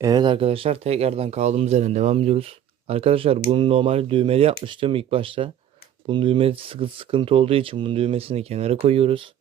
Evet arkadaşlar tekrardan kaldığımız yerden devam ediyoruz. Arkadaşlar bunu normal düğmeli yapmıştım ilk başta. Bunun düğmesi sıkıntı, sıkıntı olduğu için bunun düğmesini kenara koyuyoruz.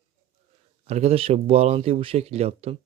Arkadaşlar bu bağlantıyı bu şekilde yaptım.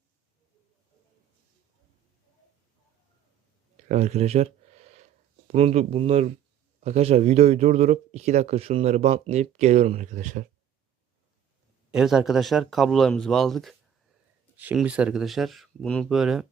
Arkadaşlar bunu bunları arkadaşlar videoyu durdurup 2 dakika şunları bantlayıp geliyorum arkadaşlar. Evet arkadaşlar kablolarımızı bağladık. Şimdi ise arkadaşlar bunu böyle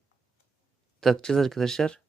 takacağız arkadaşlar.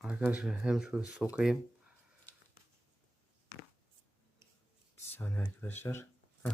Arkadaşlar hem şöyle sokayım. Bir saniye arkadaşlar. Heh.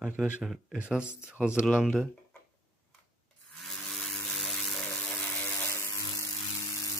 Arkadaşlar esas hazırlandı.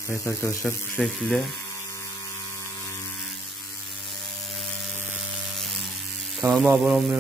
Evet arkadaşlar bu şekilde. Kanalıma abone olmayı